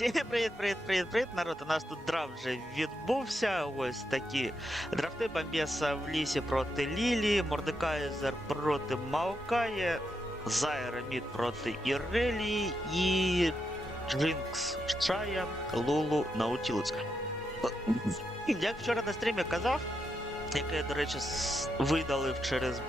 Всім привіт, привіт, привіт, привіт, народ. У нас тут драфт вже відбувся. Ось такі драфти Бомбеса в лісі проти Лілі, Мордекайзер проти Маукає, Зайрамід проти Ірелії і Джинкс Шая, Лулу Наутілус. Як вчора на стрімі казав, яке, до речі, видалив через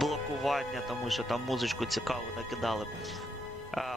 блокування, тому що там музичку цікаву накидали.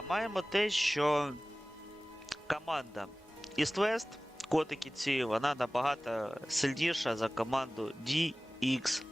Маємо те, що команда East West, котики ці, вона набагато сильніша за команду DXG.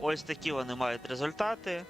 Ось такі вони мають результати.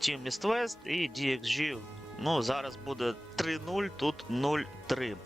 Team East West і DXG. Ну, зараз буде 3-0, тут 0-3.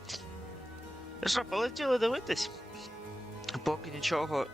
Що, полетіли дивитись? Поки нічого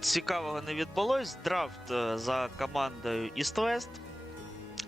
цікавого не відбулось. Драфт е, за командою East West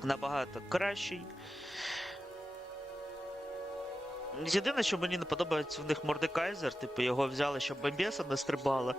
набагато кращий. Єдине, що мені не подобається в них Мордекайзер, типу його взяли, щоб бомбеса не стрибала.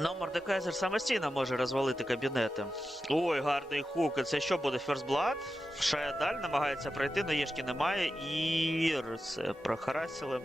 Ну, Мордекайзер самостійно може розвалити кабінети. Ой, гарний хук. Це що буде First Blood? Шаядаль намагається пройти, но єшки немає. І це прохарасили.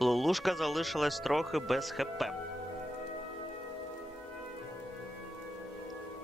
Лулушка залишилась трохи без ХП.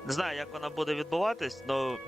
Не знаю, як вона буде відбуватись, але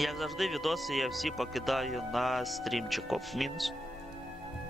як завжди, відоси я всі покидаю на стрімчику. Мінус.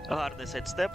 Гарний сайдстеп.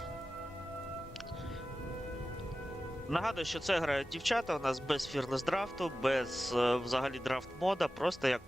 Нагадую, що це грають дівчата у нас без фірлес драфту, без е, взагалі драфт мода, просто як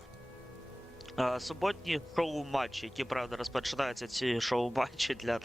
е, суботні шоу-матчі, які, правда, розпочинаються ці шоу-матчі для,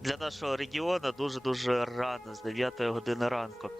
для нашого регіону дуже-дуже рано, з 9 години ранку.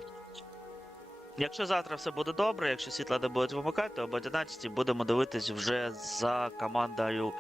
Якщо завтра все буде добре, якщо світла не будуть вимикати, об 11 будемо дивитись вже за командою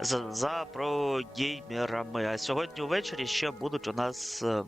за, за прогеймерами. А сьогодні ввечері ще будуть у нас е,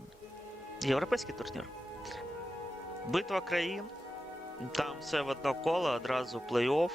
європейський турнір. Битва країн. Там все в одно коло, одразу плей-офф.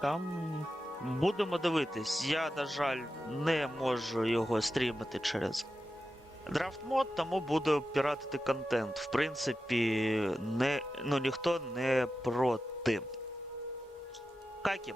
Там будемо дивитись. Я, на жаль, не можу його стрімити через драфт мод, тому буду піратити контент. В принципі, не, ну, ніхто не проти. Какі.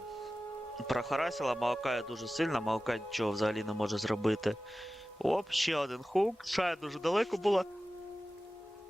Прохарасила, Маокая дуже сильно, Маокай нічого взагалі не може зробити. Оп, ще один хук. Шая дуже далеко була.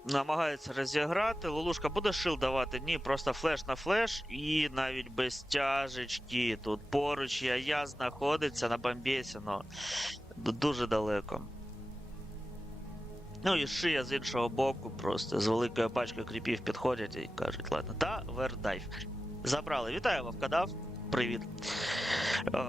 Намагається розіграти. Лулушка буде шил давати? Ні, просто флеш на флеш і навіть без тяжечки. Тут поруч я знаходиться на бомбесі, но дуже далеко. Ну і шия з іншого боку, просто з великою пачкою кріпів підходять і кажуть, ладно, та вердайв. Забрали. Вітаю, Вовкадав. Привіт. Е,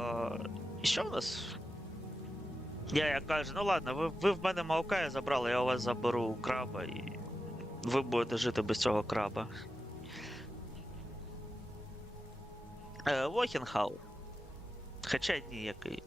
що в нас? Я як кажу, ну ладно, ви, ви в мене Маукая забрали, я у вас заберу краба і ви будете жити без цього краба. Е, Вохенхау. Хоча ні, який.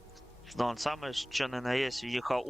Ну, он саме, що не наєсть, в'їхав.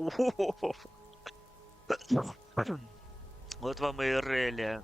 От вам і релія.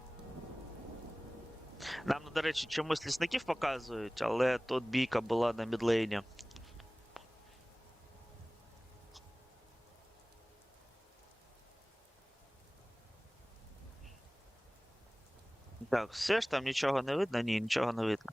Нам, до речі, чомусь лісників показують, але тут бійка була на мідлейні. Так, все ж там нічого не видно? Ні, нічого не видно.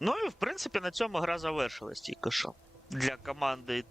Ну і в принципі на цьому гра завершилась тільки що. Для команди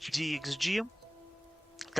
DXG.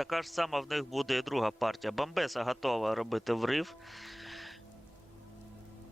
Така ж сама в них буде і друга партія. Бомбеса готова робити врив.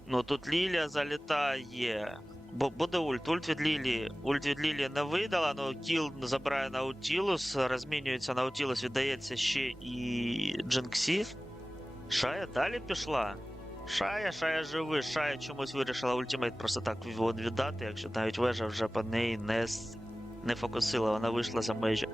Ну тут Лілія залітає. Бо буде ульт. Ульт від Лілії. Ульт від Лілії не видала, але кіл забирає Наутілус, розмінюється Наутілус, віддається ще і Джинксі. Шая далі пішла. Шая, Шая живий, Шая чомусь вирішила ультимейт просто так віддати, якщо навіть вежа вже по неї не, не фокусила, вона вийшла за межі.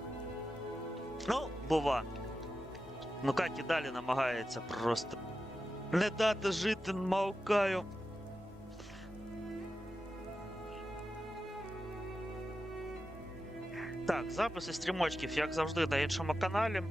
Ну, бува. Ну Какі далі намагається просто не дати жити Маукаю. Так, записи стрімочків, як завжди, на іншому каналі.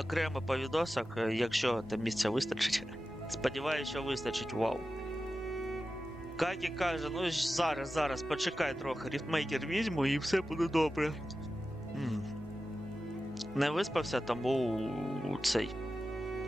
Окремо по відосах, якщо там місця вистачить. Сподіваюся, що вистачить, вау. Какі каже, ну зараз, зараз, почекай трохи, ріфмейкер візьму і все буде добре. Не виспався, тому цей.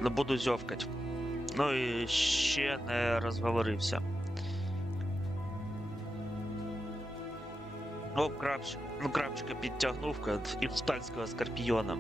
Не буду зьовкать. Ну і ще не розговорився. О, крапч... ну, крапчика підтягнув від скорпіона.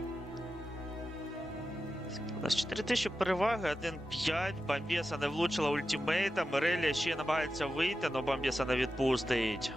У нас 4000 переваги, 1-5, Бомбеса не влучила ультимейта, Мирелія ще намагається вийти, але Бомбеса не відпустить.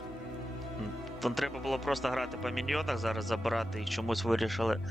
Там треба було просто грати по міньйонах, зараз забирати їх чомусь вирішили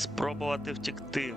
спробувати втекти.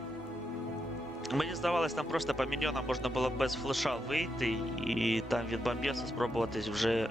Мені здавалось, там просто по міньйонам можна було без флеша вийти і там від Бомбеса спробуватись вже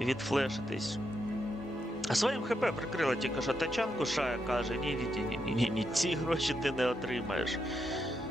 відфлешитись. А своїм ХП прикрила тільки що тачанку, Шая каже: ні, ні, ні, ні, ні, ні, ці гроші ти не отримаєш.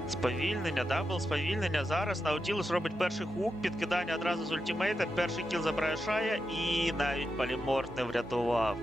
Сповільнення, дабл сповільнення. Зараз Наутілус робить перший хук, підкидання одразу з ультимейта, перший кіл забирає Шая і навіть Поліморф не врятував.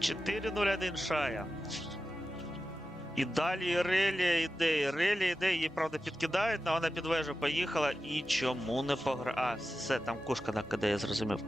4-0-1 Шая. І далі Ірелія йде, Ірелія йде, її, правда, підкидають, але вона під вежу поїхала і чому не погра... А, все, там кушка на КД, я зрозумів.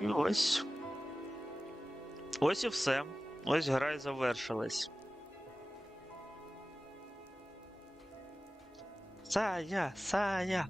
І ось. Ось і все. Ось гра і завершилась. Сая, Сая.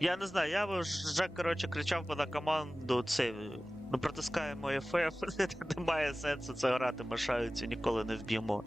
Я не знаю, я вже, коротше, кричав би на команду це. Ну, протискаємо FF, немає сенсу це грати, мешаються, ніколи не вб'ємо.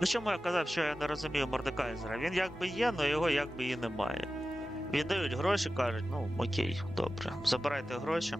Ну чому я казав, що я не розумію Мордекайзера? Він якби є, але його якби і немає. Віддають гроші, кажуть, ну окей, добре, забирайте гроші.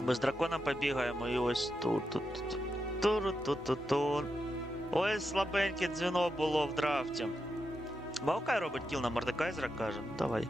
Ми з драконом побігаємо і ось тут, тут, тут. Туру тут тут тут Ось слабеньке дзвіно було в драфті. Маукай робить кіл на Мордекайзера, каже, ну давай.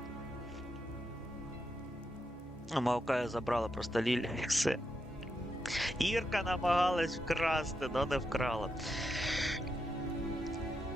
Маукая забрала просто Лілія і все. Ірка намагалась вкрасти, але не вкрала.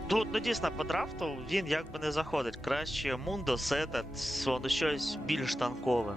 Тут, ну дійсно, по драфту він якби не заходить. Краще Мундо, Сета, воно щось більш танкове.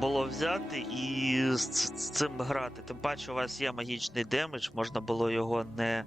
Було взяти і з, цим грати. Тим паче у вас є магічний демедж, можна було його не,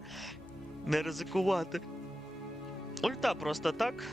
не ризикувати. Ульта просто так.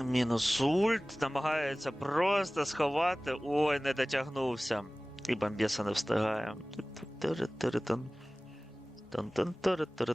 Мінус ульт, намагається просто сховати. Ой, не дотягнувся. І бомбеса не встигає.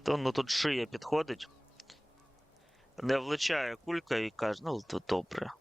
Ну тут шия підходить. Не влучає кулька і каже, ну то добре.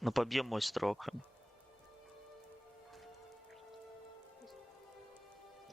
Ну поб'ємось трохи.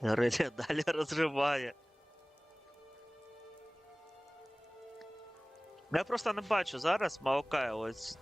Реля далі розриває. Я просто не бачу зараз Маокая ось.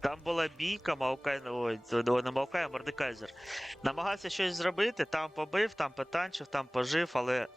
Там була бійка, Маокай, ой, не Маокай, а Мордекайзер. Намагався щось зробити, там побив, там потанчив, там пожив, але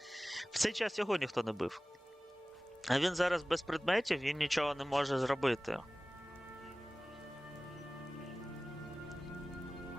в цей час його ніхто не бив. А він зараз без предметів, він нічого не може зробити.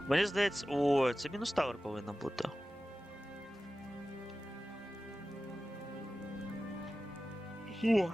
Мені здається, о, це мінус тавер повинна бути. О,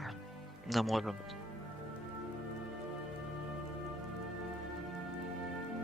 не можемо.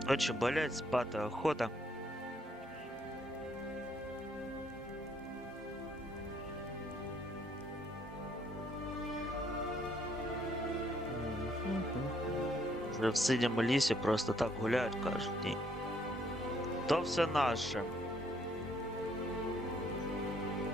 Очі болять, спати охота. Вже в синьому лісі просто так гуляють, кажуть, ні. То все наше.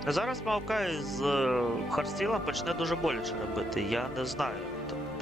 Зараз Маукай з е, Харстілом почне дуже боляче робити. Я не знаю.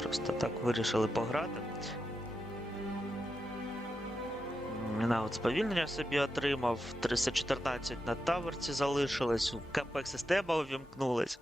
Просто так вирішили пограти. На от сповільнення собі отримав. 314 на таверці залишилось, КП система увімкнулась.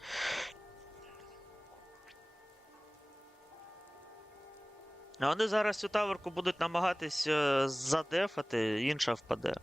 Вони зараз цю таверку будуть намагатись е, задефати, інша впаде.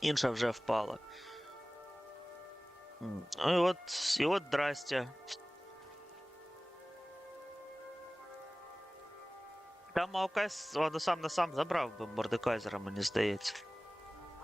Інша вже впала. Ну і от, і от здрастя. Там Маукай воно сам на сам забрав би Мордекайзера, мені здається.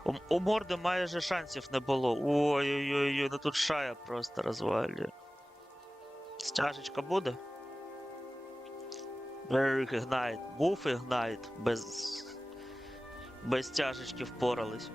У, у Морди майже шансів не було. Ой-ой-ой, ну тут шая просто розвалює. Стяжечка буде? Ігнайт. Був Ігнайт. Без. Без тяжечки впорались.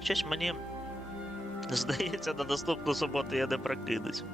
Щось мені здається, на наступну суботу я не прокинусь.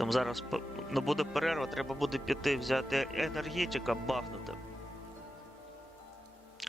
Там зараз ну, буде перерва, треба буде піти взяти енергетика, бахнути.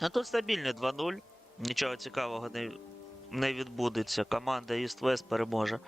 А тут стабільний 2-0. Нічого цікавого не, не відбудеться. Команда East West переможе.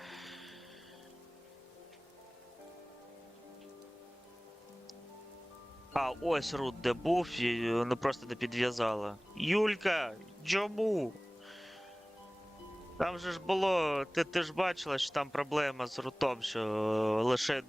А, ось рут де був, і ну просто не підв'язала. Юлька, чому? Там же ж було. Ти, ти ж бачила, що там проблема з рутом, що е, лише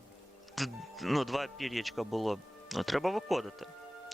ну, два пір'ячка було. Ну, треба виходити.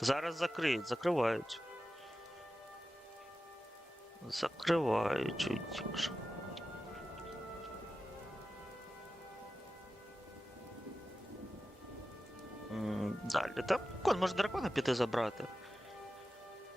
Зараз закриють, закривають. Закривають. Далі. Та кон може дракона піти забрати.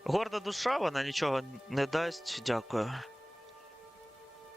Горда душа, вона нічого не дасть. Дякую.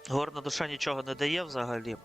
Горна душа нічого не дає взагалі.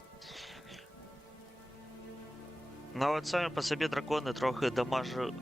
Ну, от самі по собі дракони трохи дамажу,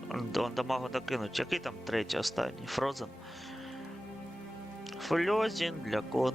дамагу накинуть. Який там третій останній? Фрозен. Фльозін для кон.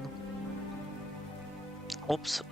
Опс.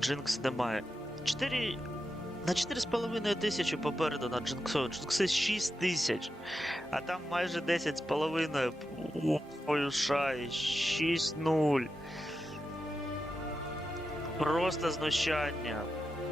Джинкс немає. 4. На 4,5 тисячі попереду на Джинксу. Джинкси 6 тисяч. А там майже 10,5. Шай. 6-0. Просто знущання.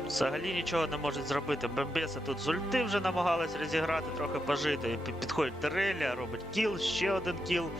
Взагалі нічого не можуть зробити. Бембеса тут з ульти вже намагалась розіграти, трохи пожити. Підходить Тереля, робить кіл, ще один кіл.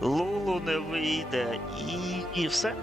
Лулу не вийде. І, і все.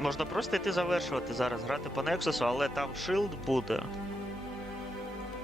Можна просто йти завершувати зараз, грати по Нексусу, але там шилд буде.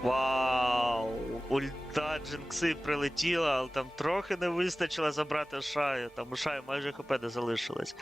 Вау! Ульта Джинкси прилетіла, але там трохи не вистачило забрати шаю. Там у шаю майже хп не залишилось.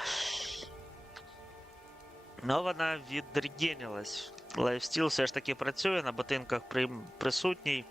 Ну, вона відрегенілась. Лайфстіл все ж таки працює, на ботинках при... присутній.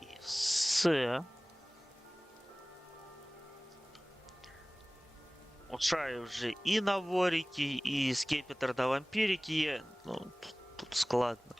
І все. У Шаї вже і на Воріки, і Скепітер на Вампіріки є. Ну, тут, складно.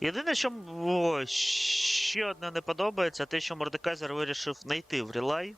Єдине, що о, ще одне не подобається, те, що Мордекайзер вирішив знайти в релай.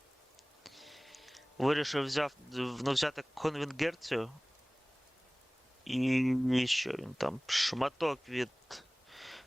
Вирішив взяв, ну, взяти конвенгерцію. І що він там? Шматок від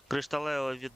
кришталевого від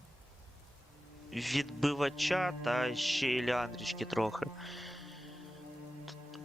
відбивача та ще й ліандрічки трохи.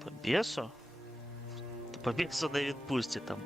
По бісу? По не відпустять там.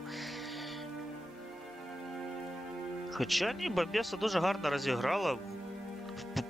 Хоча ні, Бабеса дуже гарно розіграла,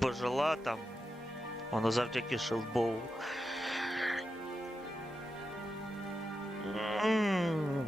пожила там. Воно завдяки Шелдбоу. М.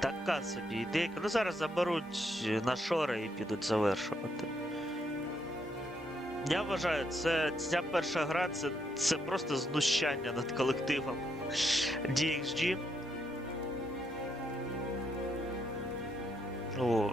Така собі ідейка. Ну зараз заберуть на шори і підуть завершувати. Я вважаю, це ця перша гра це, це просто знущання над колективом DXG. О,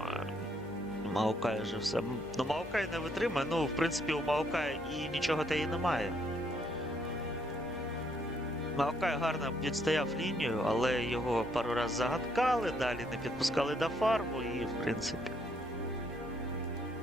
Маокай вже все. Ну, Маокай не витримає, ну, в принципі, у Маокая і нічого та і немає. Маокай гарно відстояв лінію, але його пару раз загадкали, далі не підпускали до фарму і, в принципі.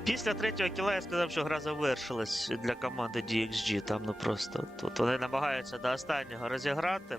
Після третього кіла я сказав, що гра завершилась для команди DXG. Там ну просто тут вони намагаються до останнього розіграти.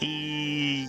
І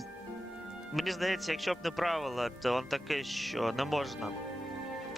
мені здається, якщо б не правило, то он таке, що не можна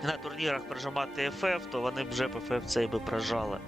на турнірах прожимати FF, то вони б вже б FF цей би прожали.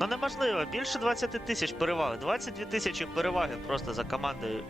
Ну неможливо, більше 20 тисяч переваги. 22 тисячі переваги просто за командою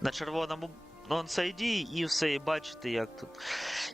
на червоному нонсайді і все, і бачите, як тут.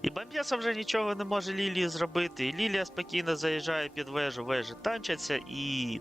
І Бамбєса вже нічого не може Лілії зробити. І Лілія спокійно заїжджає під вежу, вежі танчаться і.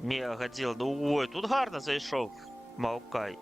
Мія Гадзіла. Ну ой, тут гарно зайшов Маукай.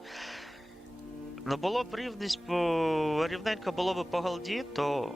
Ну було б рівність по. рівненько було б по голді, то.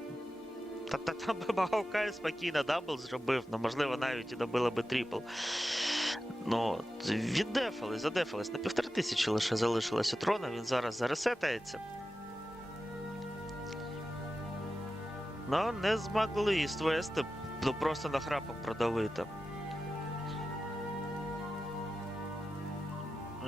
Та, та там би Маукай спокійно дабл зробив, ну можливо навіть і добили би трипл. Ну, віддефались, задефались. На півтори тисячі лише залишилося трона, він зараз заресетається. Ну, не змогли ствести, ну просто нахрапом продавити.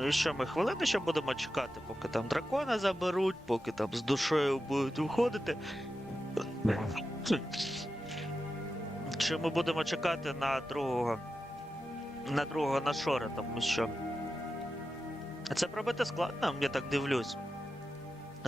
і що ми хвилини ще будемо чекати, поки там дракона заберуть, поки там з душею будуть виходити. Чи ми будемо чекати на другого. На другого нашора, тому що. Це пробити складно, я так дивлюсь.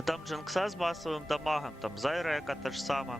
Там Джинкса з масовим дамагом, там Зайра, яка та ж сама.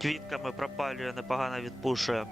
Квітками пропалює, непогано відпушує.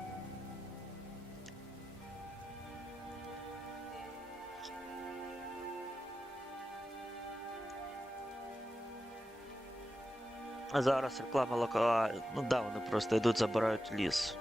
Зараз реклама лока. Ну да, вони просто йдуть, забирають ліс.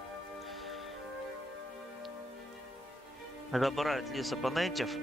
Забирають ліс опонентів.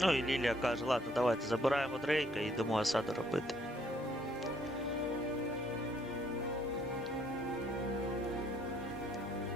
Ну і Лілія каже, ладно, давайте забираємо Дрейка і йдемо осаду робити.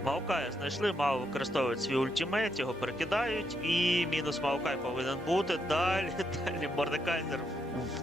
Маукая знайшли, Мау використовують свій ультимейт, його перекидають, і мінус Маукай повинен бути. Далі, далі Мордекайзер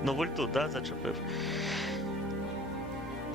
ну, в ульту, да, зачепив.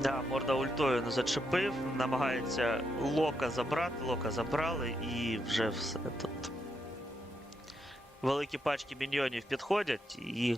Да, морда ультою не зачепив, намагається лока забрати, лока забрали і вже все тут. Великі пачки міньйонів підходять, і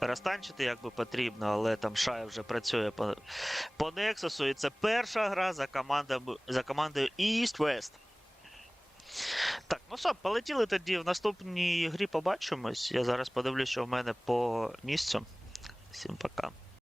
розтанчити як би потрібно, але там Шая вже працює по, по Нексусу, і це перша гра за, командами, за командою East West. Так, ну що, полетіли тоді в наступній грі побачимось. Я зараз подивлюсь, що в мене по місцю. Всім пока.